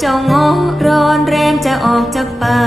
เจ้างอร้อนแรงจะออกจากป่า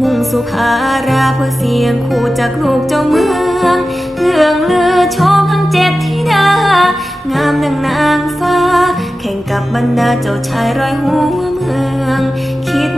มุ่งสุภาราเพื่อเสียงขู่จากลูกเจ้าเมืองเรื่องเลือชมทั้งเจ็ดธิดางามดังนางฟ้า แข่งกับบรรดาเจ้าชายร้อยหัวเมือง คิด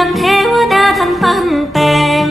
ดังเทวดาท่านปั้นแต่ง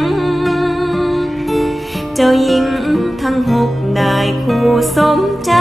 เจ้าหญิงทั้งหกได้คู่สมใจ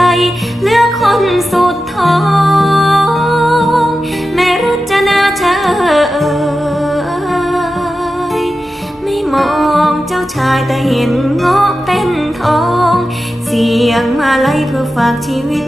เหลือคนสุดท้อง แม่รุจนาเชยไม่มองเจ้าชายแต่เห็นงอเป็นทอง เสียงมาไล่เพื่อฝากชีวิต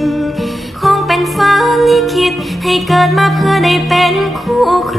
คงเป็นฟ้าลิขิตให้เกิดมาเพื่อได้เป็นคู่คร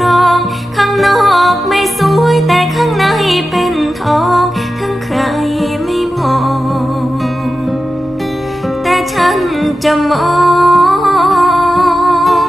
จะมอ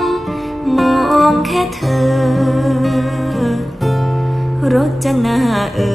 ง มองแค่เธอรถจะนาเอ่